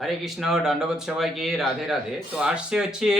হরে কৃষ্ণ, দণ্ডবোধ সবাইকে, রাধে রাধে। তো আসছে হচ্ছে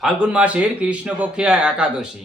ফাল্গুন মাসের কৃষ্ণপক্ষিয়া একাদশী,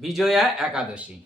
বিজয়া একাদশী।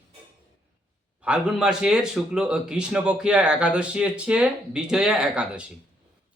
ফাল্গুন মাসের শুক্ল কৃষ্ণপক্ষিয়া একাদশী হচ্ছে বিজয়া একাদশী।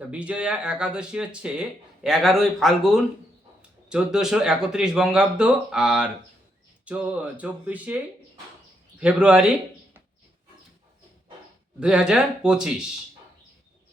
তো বিজয়া একাদশী হচ্ছে এগারোই ফাল্গুন চোদ্দোশো একত্রিশ বঙ্গাব্দ আর চব্বিশে ফেব্রুয়ারি দুই হাজার পঁচিশ,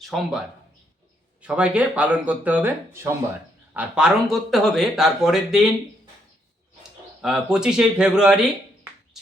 সোমবার। সবাইকে পালন করতে হবে সোমবার। আর পালন করতে হবে তার পরের দিন পঁচিশে ফেব্রুয়ারি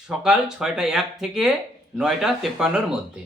সকাল ছয়টা এক থেকে নয়টা তেপ্পান্নর মধ্যে।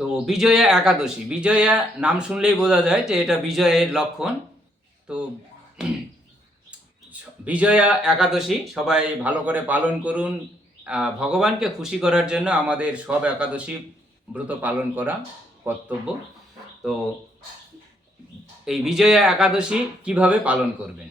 তো বিজয়া একাদশী। বিজয়া নাম শুনলেই বোঝা যায় যে এটা বিজয়ের লক্ষণ। তো বিজয়া একাদশী সবাই ভালো করে পালন করুন। ভগবানকে খুশি করার জন্য আমাদের সব একাদশী ব্রত পালন করা কর্তব্য। তো এই বিজয়া একাদশী কীভাবে পালন করবেন?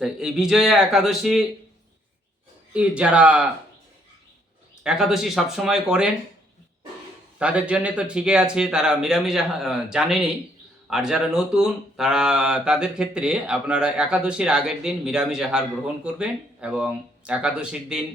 তো এই বিজয়া একাদশী যারা একাদশী সবসময় করেন তাদের জন্য তো ঠিকই আছে তারা নিরামিষ আহ, আর যারা নতুন তারা তাদের ক্ষেত্রে আপনারা একাদশীর আগের দিন নিরামিষ আহার গ্রহণ করবেন এবং একাদশীর দিন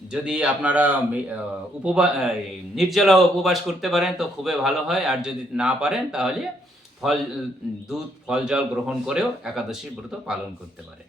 যদি আপনারা উপবাস নির্জলা উপবাস করতে পারেন তো খুবই ভালো হয়। আর যদি না পারেন তাহলে ফল, দুধ, ফল জল গ্রহণ করেও একাদশী ব্রত পালন করতে পারেন।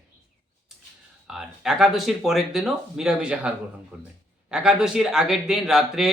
আর একাদশীর পরের দিনও নিরামিষ আহার গ্রহণ করবেন। একাদশীর আগের দিন রাত্রে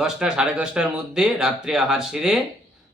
দশটা, সাড়ে দশটার মধ্যে রাত্রে আহার সেরে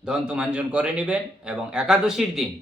দন্তমাঞ্জন করে নেবেন এবং একাদশীর দিন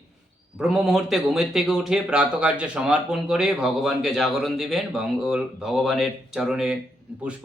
ব্রহ্ম মুহূর্তে ঘুমের থেকে উঠে প্রাতকার্য সমর্পণ করে ভগবানকে জাগরণ দিবেন, মঙ্গল, ভগবানের চরণে পুষ্প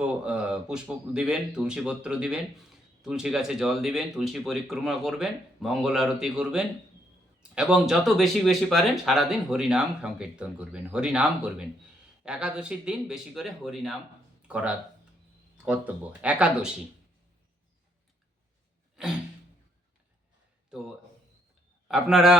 পুষ্প দিবেন তুলসীপত্র দিবেন, তুলসী গাছে জল দিবেন, তুলসী পরিক্রমা করবেন, মঙ্গল আরতি করবেন এবং যত বেশি বেশি পারেন সারাদিন হরিনাম সংকীর্তন করবেন, হরিনাম করবেন। একাদশীর দিন বেশি করে হরিনাম করা কর্তব্য, একাদশী। তো আপনারা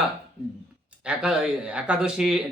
একা একাদশীর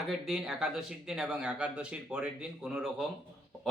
আগের দিন, একাদশীর দিন এবং একাদশীর পরের দিন কোনো রকম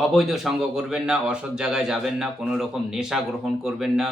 অবৈধ সঙ্গ করবেন না, অসৎ জায়গায় যাবেন না, কোনো রকম নেশা গ্রহণ করবেন না,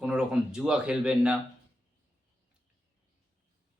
কোনো রকম জুয়া খেলবেন না,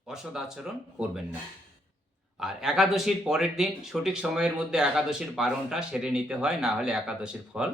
অসৎ আচরণ করবেন না। আর একাদশীর পরের দিন সঠিক সময়ের মধ্যে একাদশীর পালনটা সেরে নিতে হয়, না হলে একাদশীর ফল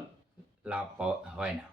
লাভ হয় না।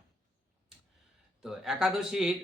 তো একাদশীর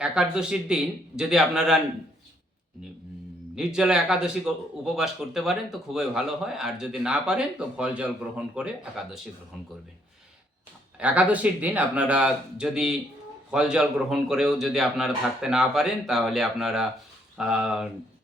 একাদশীর দিন যদি আপনারা নির্জলা একাদশী উপবাস করতে পারেন, তো খুবই ভালো হয়। আর যদি না পারেন, তো ফল জল গ্রহণ করে একাদশী গ্রহণ করবেন। একাদশীর দিন আপনারা যদি ফল জল গ্রহণ করেও যদি আপনারা থাকতে না পারেন, তাহলে আপনারা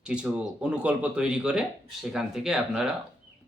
কিছু অনুকল্প তৈরি করে সেখান থেকে আপনারা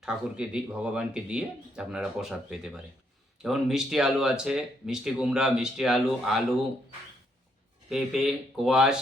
ঠাকুরকে দি, ভগবানকে দিয়ে আপনারা প্রসাদ পেতে পারেন। যেমন মিষ্টি আলু আছে, মিষ্টি কুমড়া, মিষ্টি আলু আলু পেঁপে, কোয়াশ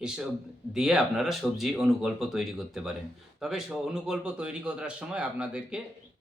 এসব দিয়ে আপনারা সবজি অনুকল্প তৈরি করতে পারেন। তবে অনুকল্প তৈরি করার সময় আপনাদেরকে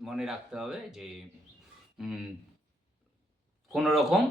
মনে রাখতে হবে যে কোনো রকম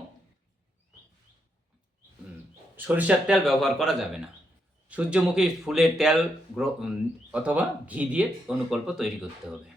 সরিষার তেল ব্যবহার করা যাবে না। সূর্যমুখী ফুলের তেল অথবা ঘি দিয়ে অনুকল্প তৈরি করতে হবে।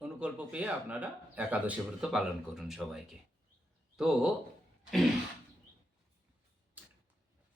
অনুকল্প পেয়ে আপনারা একাদশী ব্রত পালন করুন সবাইকে। তো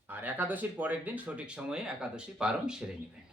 আর একাদশীর পরের দিন সঠিক সময়ে একাদশী পালন সেরে নেবেন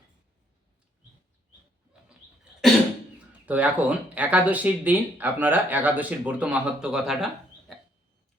তো এখন একাদশীর দিন, আপনারা একাদশীর ব্রত মাহাত্ম কথাটা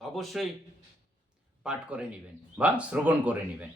অবশ্যই পাঠ করে নেবেন বা শ্রবণ করে নেবেন।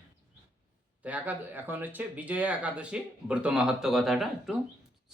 তো একাদ, এখন হচ্ছে বিজয়া একাদশী ব্রত মাহাত্ম কথাটা একটু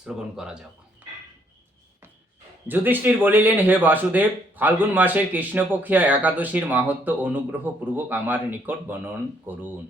শ্রবণ করা যাক। যুধিষ্ঠির বলিলেন, হে বাসুদেব, ফাল্গুন মাসের কৃষ্ণপক্ষিয়া একাদশীর মাহাত্ম অনুগ্রহ পূর্বক আমার নিকট বর্ণন করুন।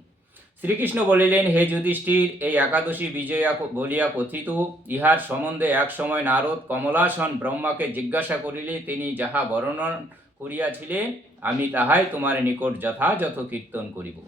শ্রীকৃষ্ণ বলিলেন, হে যুধিষ্ঠির, এই একাদশী বিজয়া বলিয়া কথিত, ইহার সম্বন্ধে এক সময় নারদ কমলাসন ব্রহ্মাকে জিজ্ঞাসা করিলে তিনি যাহা বর্ণন করিয়াছিলেন, আমি তাহাই তোমার নিকট যথাযথ কীর্তন করিব।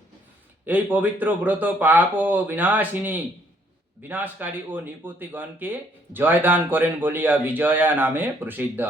এই পবিত্র ব্রত পাপ বিনাশিনী বিনাশকারী ও নৃপতিগণকে জয়দান করেন বলিয়া বিজয়া নামে প্রসিদ্ধ।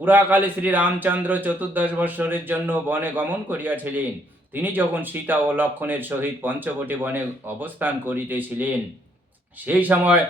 পুরাকালে শ্রী রামচন্দ্র চতুর্দশ বৎসরের জন্য বনে গমন করিয়াছিলেন। তিনি যখন সীতা ও লক্ষণের সহিত পঞ্চবটী বনে অবস্থান করিতেছিলেন, সেই সময়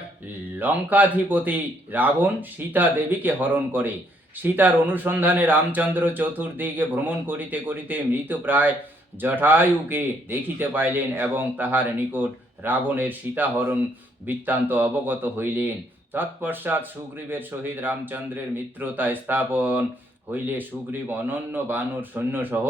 লঙ্কাধিপতি রাবণ সীতা দেবীকে হরণ করে। সীতার অনুসন্ধানে রামচন্দ্র চতুর্দিকে ভ্রমণ করিতে করিতে মৃতপ্রায় জটায়ুকে দেখিতে পাইলেন এবং তাহার নিকট রাবণের সীতাহরণ বৃত্তান্ত অবগত হইলেন। তৎপশ্চাৎ সুগ্রীবের সহিত রামচন্দ্রের মিত্রতা স্থাপন হইলে সুগ্রীব অনন্য বানর সৈন্যসহ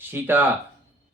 সীতা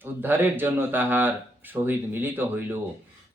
উদ্ধারের জন্য তাহার সহিত মিলিত হইল।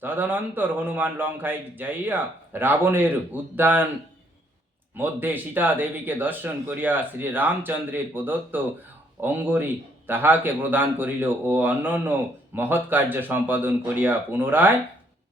তদনন্তর হনুমান লঙ্কায় যাইয়া রাবণের উদ্যান মধ্যে সীতা দেবীকে দর্শন করিয়া শ্রী রামচন্দ্রের প্রদত্ত অঙ্গরি তাহাকে প্রদান করিল ও অন্যান্য মহৎ কার্য সম্পাদন করিয়া পুনরায়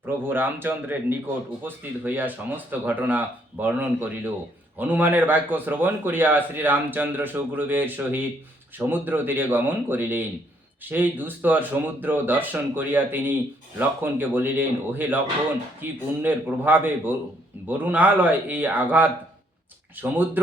প্রভু রামচন্দ্রের নিকট উপস্থিত হইয়া সমস্ত ঘটনা বর্ণন করিল। হনুমানের বাক্য শ্রবণ করিয়া শ্রী রামচন্দ্র সুগ্রীবের সহিত সমুদ্র তীরে গমন করিলেন। সেই দুস্তর সমুদ্র দর্শন করিয়া তিনি লক্ষণকে বলিলেন, ওহে লক্ষণ, কি পুণ্যের প্রভাবে বরুণালয় এই আঘাত সমুদ্র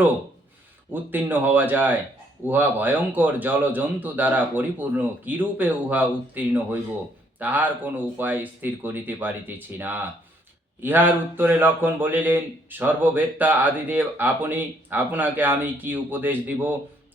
উত্তীর্ণ হওয়া যায়। উহা ভয়ঙ্কর জলজন্তু দ্বারা পরিপূর্ণ, কিরূপে উহা উত্তীর্ণ হইব, তাহার কোনো উপায় স্থির করিতে পারিতেছি না। ইহার উত্তরে লক্ষণ বলিলেন, সর্ববেত্তা আদিদেব, আপনি, আপনাকে আমি কি উপদেশ দিব?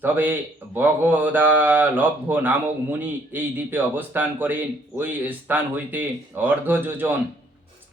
তবে বগদা লভ্য নামক মুনি এই দ্বীপে অবস্থান করেন। ওই স্থান হইতে অর্ধযোজন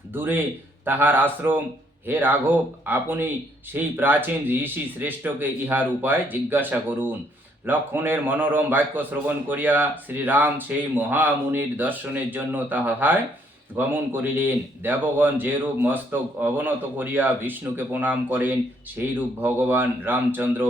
দূরে তাহার আশ্রম হে রাঘব, আপনি সেই প্রাচীন ঋষি শ্রেষ্ঠকে ইহার উপায় জিজ্ঞাসা করুন। লক্ষণের মনোরম বাক্য শ্রবণ করিয়া শ্রীরাম সেই মহামুনির দর্শনের জন্য তাহায় গমন করিলেন। দেবগণ যেরূপ মস্তক অবনত করিয়া বিষ্ণুকে প্রণাম করেন সেই রূপ ভগবান রামচন্দ্র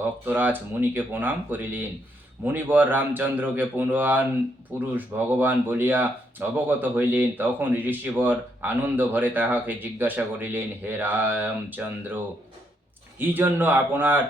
ভক্তরাজ মুনিকে প্রণাম করিলেন। মুনিবর রামচন্দ্রকে পুরাণ পুরুষ ভগবান বলিয়া অবগত হইলেন, তখন ঋষিবর আনন্দ ভরে তাহাকে জিজ্ঞাসা করিলেন, হে রামচন্দ্র, কি জন্য আপনার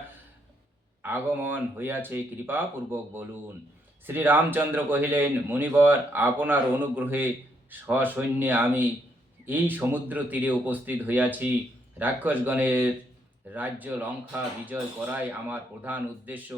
আগমন হইয়াছে? কৃপাপূর্বক বলুন। শ্রী রামচন্দ্র কহিলেন, মুনিবর, আপনার অনুগ্রহে সসৈন্যে আমি এই সমুদ্র তীরে উপস্থিত হইয়াছি। রাক্ষসগণের রাজ্য লঙ্কা বিজয় করাই আমার প্রধান উদ্দেশ্য।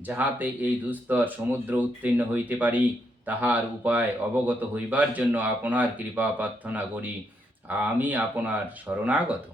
যাহাতে এই দুস্তর সমুদ্র উত্তীর্ণ হইতে পারি, তাহার উপায় অবগত হইবার জন্য আপনার কৃপা প্রার্থনা করি। আমি আপনার শরণাগত।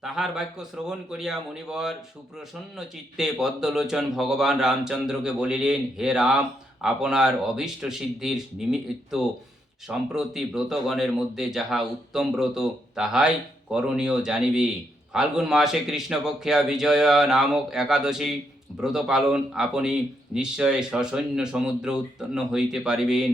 তাহার বাক্য শ্রবণ করিয়া মুনিবর সুপ্রসন্ন চিত্তে পদ্মলোচন ভগবান রামচন্দ্রকে বলিলেন, হে রাম, আপনার অভীষ্ট সিদ্ধির নিমিত্ত সম্প্রতি ব্রতগণের মধ্যে যাহা উত্তম ব্রত, তাহাই করণীয় জানিবে। ফাল্গুন মাসে কৃষ্ণপক্ষিয়া বিজয়া নামক একাদশী ব্রত পালন আপনি নিশ্চয় সসৈন্য সমুদ্র উত্পন্ন হইতে পারিবেন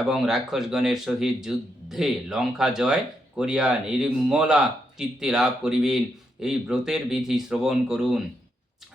এবং রাক্ষসগণের সহিত যুদ্ধে লঙ্কা জয় করিয়া নির্মলা কীর্তি লাভ করিবেন। এই ব্রতের বিধি শ্রবণ করুন।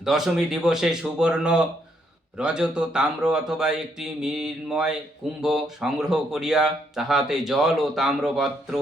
দশমী দিবসে সুবর্ণ, রজত, তাম্র অথবা একটি মৃন্ময় কুম্ভ সংগ্রহ করিয়া তাহাতে জল ও তাম্রপাত্র,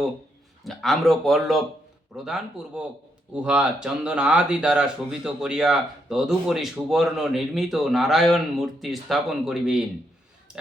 আম্রপল্লব প্রদানপূর্বক উহা চন্দন আদি দ্বারা শোভিত করিয়া তদুপরি সুবর্ণ নির্মিত নারায়ণ মূর্তি স্থাপন করিবেন।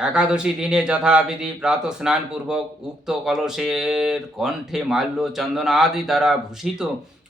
একাদশী দিনে যথাবিধি প্রাত স্নানপূর্বক উক্ত কলসের কণ্ঠে মাল্য চন্দন আদি দ্বারা ভূষিত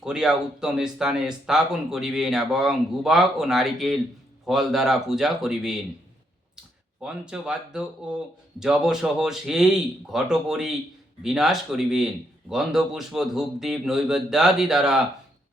করিয়া উত্তম স্থানে স্থাপন করিবেন এবং গুবাক ও নারিকেল ফল দ্বারা পূজা করিবেন। পঞ্চবাদ্য ও যবসহ সেই ঘটপরি বিনাশ করিবেন। গন্ধপুষ্প, ধূপদীপ, নৈবেদ্যাদি দ্বারা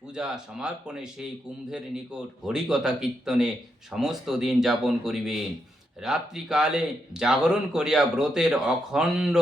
পূজা সমর্পণে সেই কুম্ভের নিকট হরিকথা কীর্তনে সমস্ত দিন যাপন করিবেন। রাত্রিকালে জাগরণ করিয়া ব্রতের অখণ্ড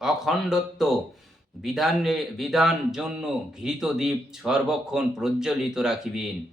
অখণ্ডত্ব বিধানে, বিধান জন্য ঘৃত দ্বীপ সর্বক্ষণ প্রজ্বলিত রাখিবেন।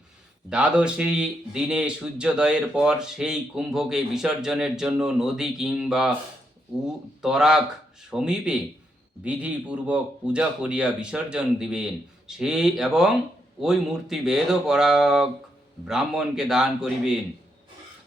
দ্বাদশী দিনে সূর্যোদয়ের পর সেই কুম্ভকে বিসর্জনের জন্য নদী কিংবা উ- তরাক সমীপে বিধিপূর্বক পূজা করিয়া বিসর্জন দিবেন। সেই এবং ওই মূর্তি বেদ পরাগ ব্রাহ্মণকে দান করিবেন।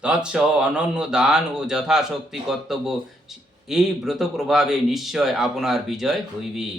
তৎসহ অনন্য দান ও যথাশক্তি কর্তব্য, এই ব্রত প্রভাবে নিশ্চয় আপনার বিজয় হইবে।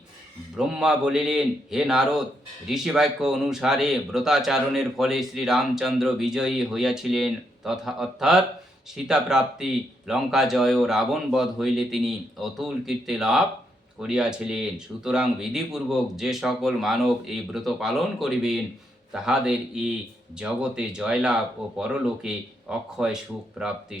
ব্রহ্মা বলিলেন, হে নারদ, ঋষিবাক্য অনুসারে ব্রতাচারণের ফলে শ্রী রামচন্দ্র বিজয়ী হইয়াছিলেন। তথা, অর্থাৎ সীতা প্রাপ্তি লঙ্কা জয় ও রাবণ বধ হইলে তিনি অতুল কীর্তি লাভ করিয়াছিলেন। সুতরাং বিধিপূর্বক যে সকল মানব এই ব্রত পালন করিবেন, তাহাদের এই জগতে জয়লাভ ও পরলোকে অক্ষয় সুখ প্রাপ্তি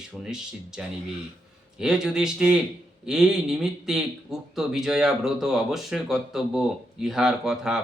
সুনিশ্চিত জানিবে। হে যুধিষ্ঠির, এই নিমিত্তে উক্ত বিজয়া ব্রত অবশ্যই কর্তব্য। ইহার কথা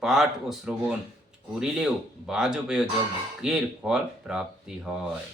পাঠ ও শ্রবণ করিলেও বাজপেয় যজ্ঞের ফল প্রাপ্তি হয়।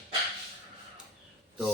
তো,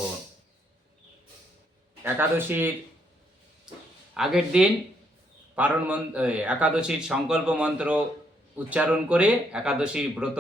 একাদশীর আগের দিন পারণ মন্ত্র একাদশীর সংকল্প মন্ত্র উচ্চারণ করে একাদশীর ব্রত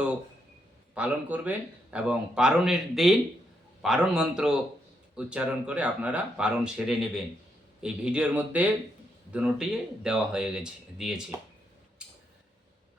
পালন করবেন এবং পারণের দিন পারণ মন্ত্র উচ্চারণ করে আপনারা পারণ সেরে নেবেন। এই ভিডিওর মধ্যে দুটি দেওয়া হয়ে গেছে, দিয়েছে।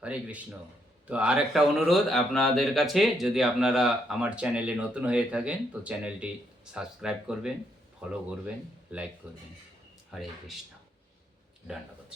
হরে কৃষ্ণ। তো আর একটা অনুরোধ, আপনাদের কাছে যদি আপনারা আমার চ্যানেলে নতুন হয়ে থাকেন, তো চ্যানেলটি সাবস্ক্রাইব করবেন, ফলো করবেন, লাইক করবেন। হরে কৃষ্ণ দণ্ডবোধ।